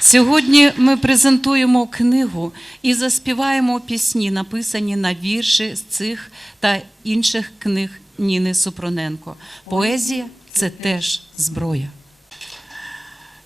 Сьогодні ми презентуємо книгу і заспіваємо пісні, написані на вірші з цих та інших книг Ніни Супроненко. Поезія це теж зброя.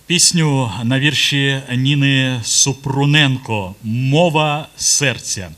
Пісню на вірші Ніни Супруненко Мова серця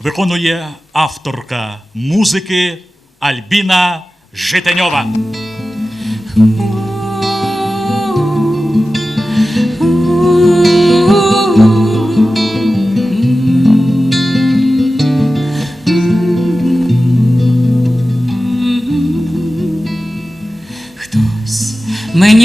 виконує авторка музики Альбіна Житеньова.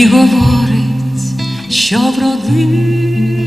Говорить, що вродлива,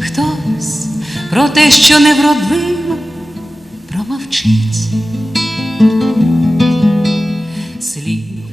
хтось про те, що не вродлива, промовчить.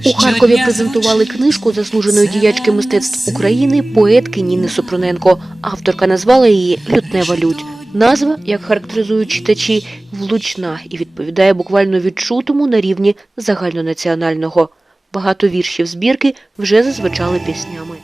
У Харкові презентували книжку заслуженої діячки мистецтв України поетки Ніни Супруненко. Авторка назвала її Лютнева лють. Назва, як характеризують читачі, влучна і відповідає буквально відчутому на рівні загальнонаціонального. Багато віршів збірки вже зазвучали піснями.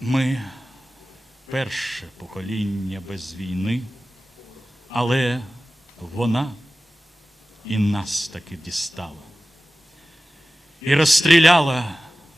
Ми перше покоління без війни, але вона і нас таки дістала. І розстріляла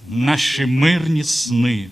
наші мирні сни,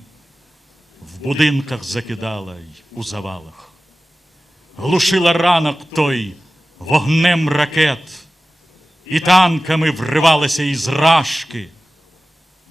в будинках закидала й у завалах. Глушила ранок той вогнем ракет, і танками вривалася із рашки,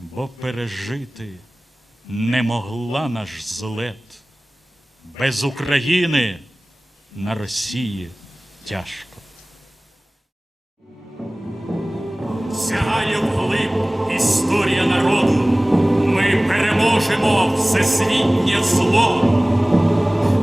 бо пережити не могла наш злет. Без України на Росії тяжко. Сягає вглиб історія народу. Ми переможемо всесвітнє зло.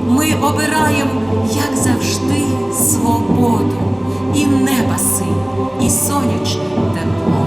Ми обираємо, як завжди, свободу, і неба синь, і сонячне тепло.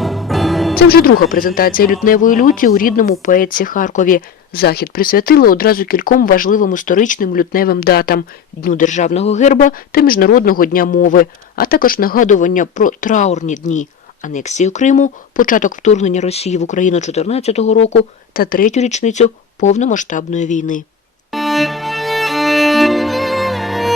Це вже друга презентація лютневої люті у рідному поетці Харкові. Захід присвятили одразу кільком важливим історичним лютневим датам – Дню Державного герба та Міжнародного дня мови, а також нагадування про траурні дні – анексію Криму, початок вторгнення Росії в Україну 2014 року та третю річницю повномасштабної війни.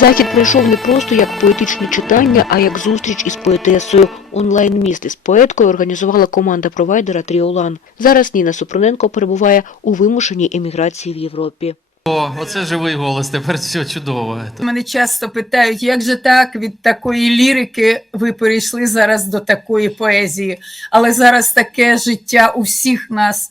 Захід пройшов не просто як поетичне читання, а як зустріч із поетесою. Онлайн-міст із поеткою організувала команда провайдера Тріолан. Зараз Ніна Супруненко перебуває у вимушеній еміграції в Європі. О, оце живий голос, тепер все чудово. Мене часто питають, як же так від такої лірики ви перейшли зараз до такої поезії. Але зараз таке життя у всіх нас.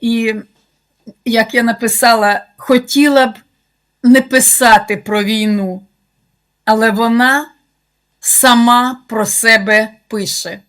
І як я написала, хотіла б не писати про війну, але вона сама про себе пише.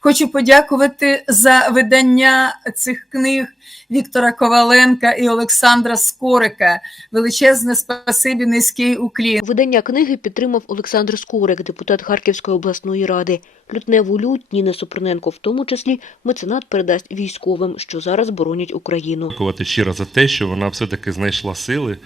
Хочу подякувати за видання цих книг Віктора Коваленка і Олександра Скорика. Величезне спасибі, низький уклін. Видання книги підтримав Олександр Скорик, депутат Харківської обласної ради. Лютневу лють Ніна Супруненко в тому числі меценат передасть військовим, що зараз боронять Україну. Дякувати щиро за те, що вона все-таки знайшла сили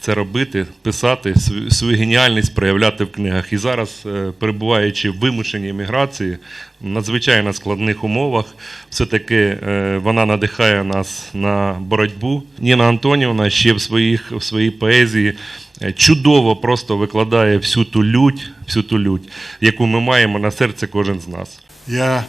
це робити, писати, свою, геніальність проявляти в книгах. І зараз, е, перебуваючи в вимушеній еміграції, в надзвичайно складних умовах, все-таки е, вона надихає нас на боротьбу. Ніна Антонівна ще в, своїх, в своїй поезії е, чудово просто викладає всю ту лють, всю ту лють, яку ми маємо на серці кожен з нас. Я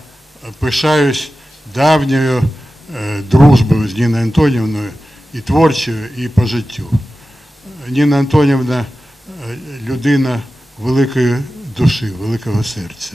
пишаюсь давньою е, дружбою з Ніною Антонівною і творчою, і по життю. Ніна Антонівна е, людина великої душі, великого серця.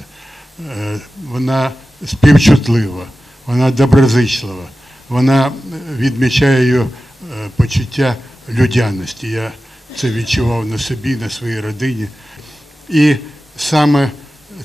Е, Вона співчутлива, вона доброзичлива, вона відмічає її е, почуття людяності. Я це відчував на собі, на своїй родині. І саме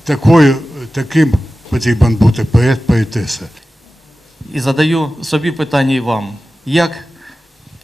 такою, таким потрібен бути поет, поетеса. І задаю собі питання і вам: як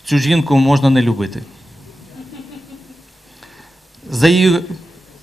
цю жінку можна не любити? За її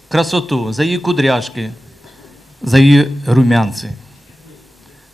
красоту, за її кудряшки, за її румянці.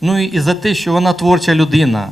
Ну і- за те, що вона творча людина,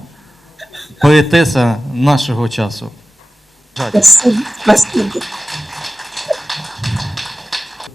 поетеса нашого часу.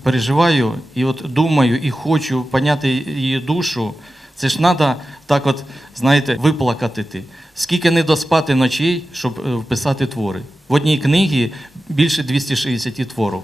Переживаю і от думаю і хочу поняти її душу. Це ж треба так, от, знаєте, виплакати. Скільки не доспати ночей, щоб е, вписати твори. В одній книгі більше 260 творів.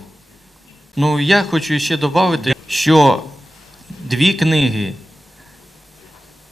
Ну, я хочу ще додати, що дві книги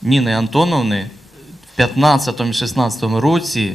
Ніни Антоновни в 15-16 році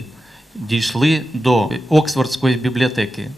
дійшли до Оксфордської бібліотеки.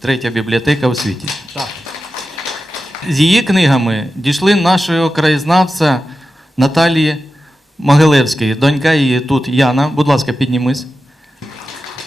Третя бібліотека у світі. З її книгами дійшли нашого краєзнавця Наталії Могилевської. Донька її тут Яна. Будь ласка, піднімись.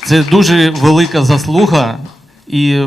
Це дуже велика заслуга і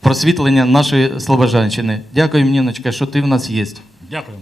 просвітлення нашої Слобожанщини. Дякую, Ніночка, що ти в нас є. Дякую.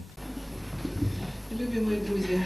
Любі мої друзі,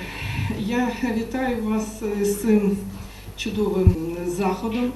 я вітаю вас е, з цим чудовим заходом,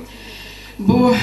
бо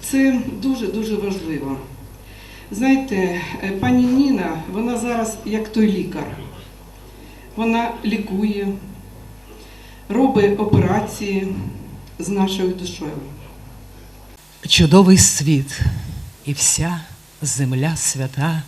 це дуже-дуже важливо. Знаєте, е, пані Ніна, вона зараз як той лікар. Вона лікує, робить операції з нашою душою. Чудовий світ і вся земля свята,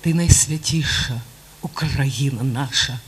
ти найсвятіша Україна наша,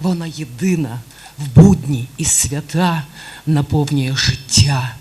вона єдина в будні і свята наповнює життя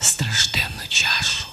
стражденну чашу.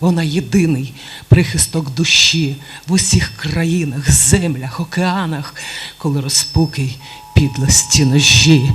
Вона єдиний прихисток душі в усіх країнах, землях, океанах, коли розпуки підлості ножі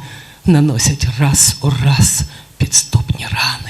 наносять раз у раз підступні рани.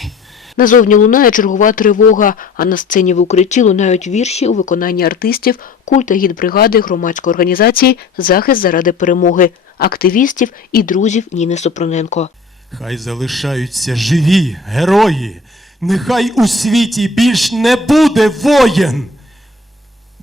Назовні лунає чергова тривога, а на сцені в укритті лунають вірші у виконанні артистів культа гідбригади громадської організації Захист заради перемоги, активістів і друзів Ніни Сопроненко. Хай залишаються живі герої, нехай у світі більш не буде воєн.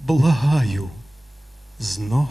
Благаю знов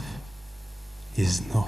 і знов.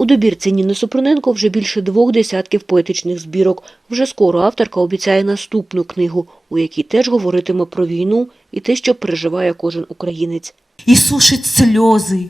У добірці Ніни Супруненко вже більше двох десятків поетичних збірок. Вже скоро авторка обіцяє наступну книгу, у якій теж говоритиме про війну і те, що переживає кожен українець. і сушить сльози,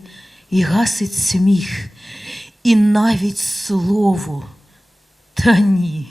і гасить сміх, і навіть слово. Та ні,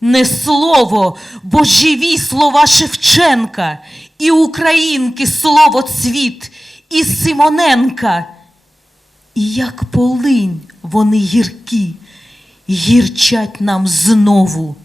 не слово, бо живі слова Шевченка, і українки слово цвіт, і Симоненка. І як полинь вони гіркі, гірчать нам знову.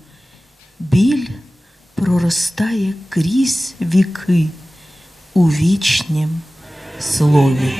Біль проростає крізь віки у вічнім слові.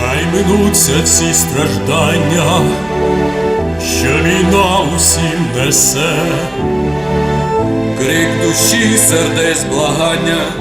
Хай минуться ці страждання, що війна усім несе. Крик душі, сердець благання,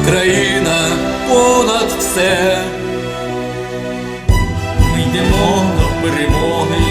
Україна понад все. Ми йдемо до перемоги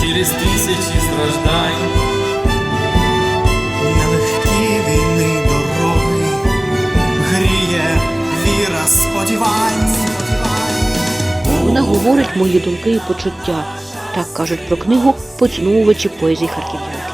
через тисячі страждань. Нелегкі війни дороги, гріє віра сподівань. Вона говорить мої думки і почуття. Так кажуть про книгу поціновувачі поезії харків'янки.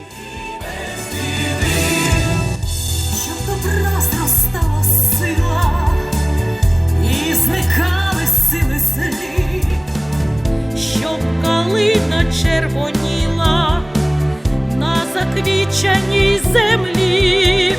Заквіченій землі.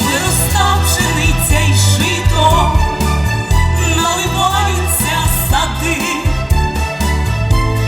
Виростав пшениця й жито, наливаються сади,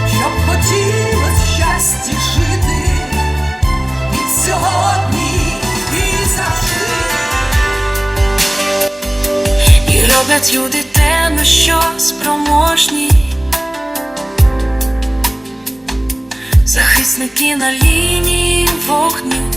щоб хотілось щастя жити від сьогодні і завжди. І роблять люди Захисники на лінії вогню.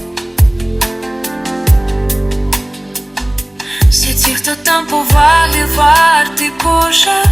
Всі ті, хто там поваги варти Боже.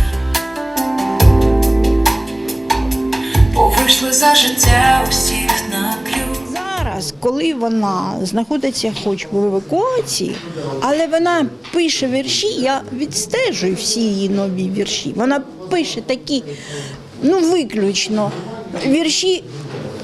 Повийшли за життя усіх на крюк. Зараз, коли вона знаходиться хоч в евакуації, але вона пише вірші, я відстежую всі її нові вірші. Вона пише такі, ну виключно, вірші,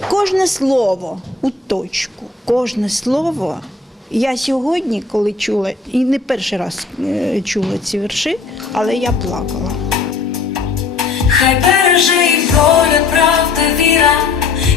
кожне слово у точку, кожне слово. Я сьогодні, коли чула, і не перший раз е, чула ці вірші, але я плакала. Хай береже їх доля, правда, віра,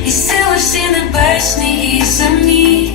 і сили всі небесні і земні.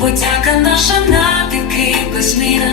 Подяка наша навіки безміра,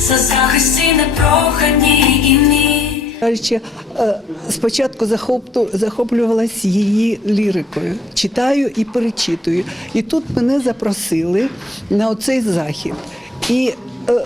за захист ці непрохані і мій. Кажучи, е, спочатку захоплю, захоплювалась її лірикою. Читаю і перечитую. І тут мене запросили на оцей захід. І е,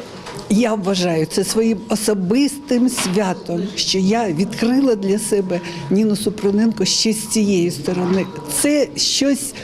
я вважаю це своїм особистим святом, що я відкрила для себе Ніну Супруненко ще з цієї сторони. Це щось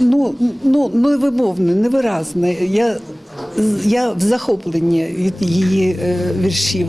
ну, ну, невимовне, невиразне. Я, я в захопленні від її е, віршів.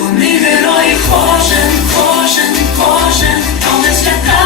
Вони герої кожен, кожен, кожен, але не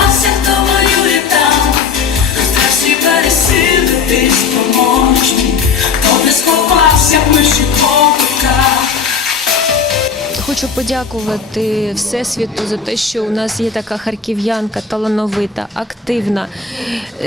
Хочу подякувати Всесвіту за те, що у нас є така харків'янка талановита, активна,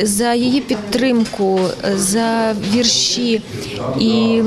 за її підтримку, за вірші і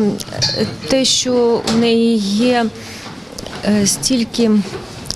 те, що в неї є е, стільки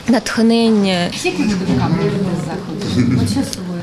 натхнення. Якими думками заходу? От що з собою?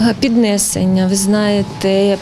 Е, Піднесення, ви знаєте,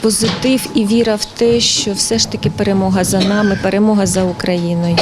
позитив і віра в те, що все ж таки перемога за нами, перемога за Україною.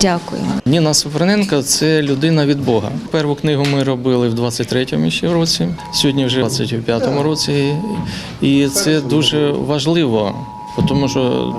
Дякую. Ніна Супруненко – це людина від Бога. Першу книгу ми робили в 23-му ще році, сьогодні вже в 25-му році. І це дуже важливо, тому що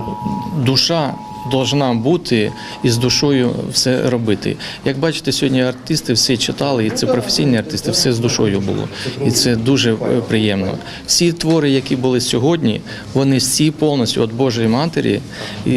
душа должна бути і з душою все робити. Як бачите, сьогодні артисти все читали, і це професійні артисти, все з душою було. І це дуже е, приємно. Всі твори, які були сьогодні, вони всі повністю від Божої Матері і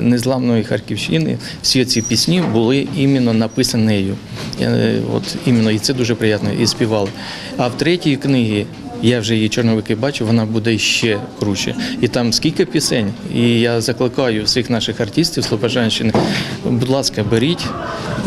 незламної Харківщини, всі ці пісні були іменно написані нею. Е, От іменно, і це дуже приємно, і співали. А в третій книгі я вже її чорновики бачу, вона буде ще круче. І там скільки пісень. І я закликаю всіх наших артистів Слобожанщини, будь ласка, беріть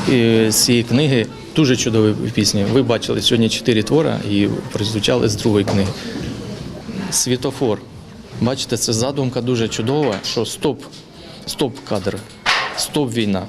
е, з цієї книги дуже чудові пісні. Ви бачили сьогодні чотири твора і прозвучали з другої книги. Світофор. Бачите, це задумка дуже чудова, що стоп, стоп кадр, стоп війна.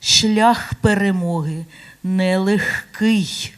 Шлях перемоги нелегкий,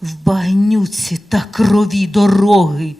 в багнюці та крові дороги.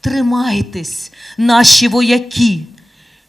Тримайтесь, наші вояки,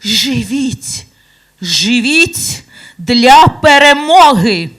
живіть, живіть для перемоги.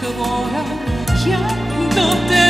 Хвора, я до тебе,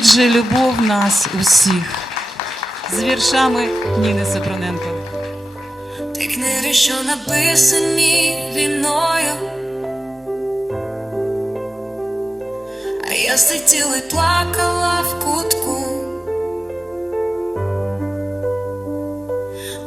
зцілить же любов нас усіх. З віршами Ніни Сапроненко. Ті книги, що написані війною. А я сиділа й плакала в кутку.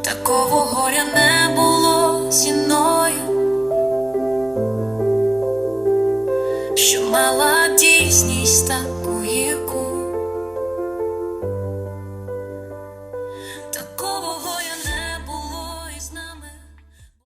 Такого горя не.